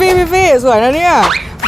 พี่ฟี่พี่ฟี่สวยนะเนี่ย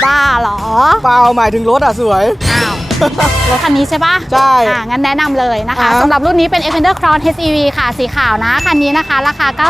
บ้าเหรอ เปล่าหมายถึงรถอะสวย อ้าว รถคันนี้ใช่ปะใช่อ่างั้นแนะนำเลยนะคะอ่า สำหรับรุ่นนี้เป็น Defender Cross HEV ค่ะ สีขาวนะ คันนี้นะคะ ราคา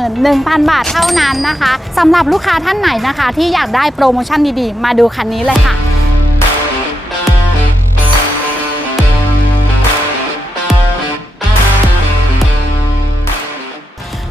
971,000 บาทเท่านั้นนะคะสำหรับลูกค้าท่านไหนนะคะ ที่อยากได้โปรโมชั่นดีๆ มาดูคันนี้เลยค่ะ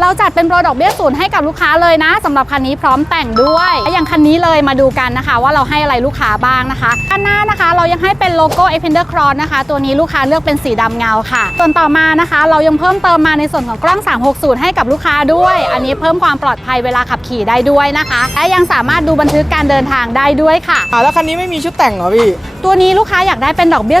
เราจัดเป็นโปรดอกเบี้ยศูนย์ให้กับลูกค้าเลยนะสำหรับคันนี้พร้อมแต่งด้วยและอย่างคันนี้เลยมาดูกันนะคะ ว่าเราให้อะไรลูกค้าบ้างนะคะด้านหน้านะคะ เรายังให้เป็นโลโก้ a p e n d e r Cross นะคะ ตัวนี้ลูกค้าเลือกเป็นสีดำเงาค่ะ ส่วนต่อมานะคะ เรายังเพิ่มเติมมาในส่วนของกล้อง 360 ให้กับลูกค้าด้วย อันนี้เพิ่มความปลอดภัยเวลาขับขี่ได้ด้วยนะคะและยังสามารถดูบันทึกการเดินทางได้ด้วยค่ะอ่าแล้วคันนี้ไม่มีชุดแต่งเหรอพี่ตัวนี้ลูกค้าอยากได้เป็นดอกเบี้ย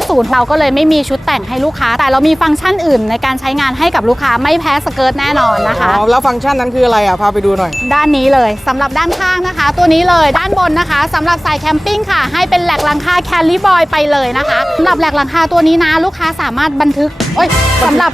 ศูนย์เราก็เลยไม่มีชุดแต่งให้ลูกค้า แต่เรามีฟังก์ชันอื่นในการใช้งานให้กับลูกค้าไม่แพ้สเกิร์ตแน่นอนนะคะอ๋อแล้วฟังก์ชันนั้นคืออะไรอะ พาไปดูหน่อย ด้านนี้เลยสำหรับด้านข้างนะคะ ตัวนี้เลยด้านบนนะคะสำหรับสายแคมปิ้งค่ะ ให้เป็นแหลกหลังคาแคลรี่บอยไปเลยนะคะสำหรับแหลกหลังคาตัวนี้นะลูกค้าสามารถบันทึกโอ้ยสำหรับ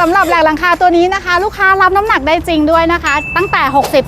สำหรับแหลกหลังคาตัวนี้นะคะ ลูกค้ารับน้ำหนักได้จริงด้วยนะคะ ตั้งแต่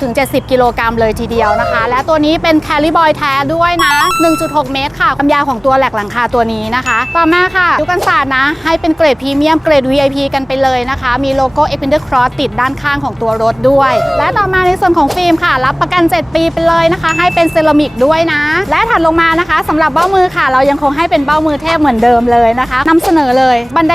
60-70 กิโลกรัมเลยทีเดียวนะคะ และตัวนี้เป็นแคลิบอยแท้ด้วยนะ 1.6 เมตรค่ะความยาวของตัวแหลกหลังคาตัวนี้นะคะ ต่อมาค่ะดูกันศาสตร์นะ ให้เป็นเกรดพรีเมียมเกรด VIP กันไปเลยนะคะ มีโลโก้ e p e n d e r Cross ติดด้านข้างของตัวรถด้วย และต่อมาในส่วนของฟิล์มค่ะ รับประกัน 7 ปีไปเลยนะคะ ให้เป็นเซรามิกด้วยนะ และถัดลงมานะคะสำหรับเบ้ามือค่ะ เรายังคงให้เป็นเบ้ามือเทพเหมือนเดิมเลยนะคะนำเสนอเลยบันได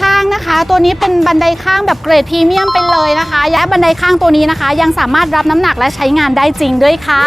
ข้างนะคะ ตัวนี้เป็นบันไดข้างข้างแบบเกรดพรีเมียมไปเลยนะคะและบันไดข้างตัวนี้นะคะ ยังสามารถรับน้ำหนักและใช้งานได้จริงด้วยค่ะ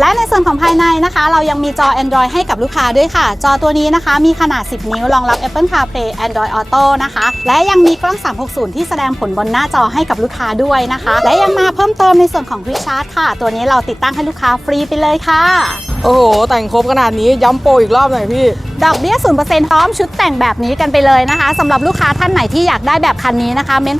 และในส่วนของภายในนะคะ เรายังมีจอ Android ให้กับลูกค้าด้วยค่ะ จอตัวนี้นะคะ มีขนาด 10 นิ้วรองรับ Apple CarPlay Android Auto นะคะ และยังมีกล้อง 360 ที่แสดงผลบนหน้าจอให้กับลูกค้าด้วยนะคะ และยังมาเพิ่มเติมในส่วนของ Quick Charge ค่ะ ตัวนี้เราติดตั้งให้ลูกค้าฟรีไปเลยค่ะ โอ้โห แต่งครบขนาดนี้ย้ำโปรอีกรอบหน่อยพี่ ดอกเบี้ย 0%พร้อมชุดแต่งแบบนี้กันไปเลยนะคะสำหรับลูกค้าท่านไหนที่อยากได้แบบคันนี้นะคะ เม้น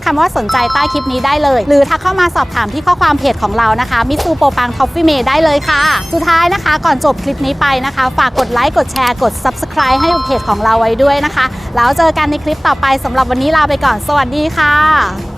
คำว่าสนใจใต้คลิปนี้ได้เลย หรือทักเข้ามาสอบถามที่ข้อความเพจของเรานะคะมิซูโปปังทอฟฟี่เมได้เลยค่ะ สุดท้ายนะคะ ก่อนจบคลิปนี้ไปนะคะ ฝากกดไลค์กดแชร์กด subscribe ให้เพจของเราไว้ด้วยนะคะ แล้วเจอกันในคลิปต่อไปสำหรับวันนี้ลาไปก่อน สวัสดีค่ะ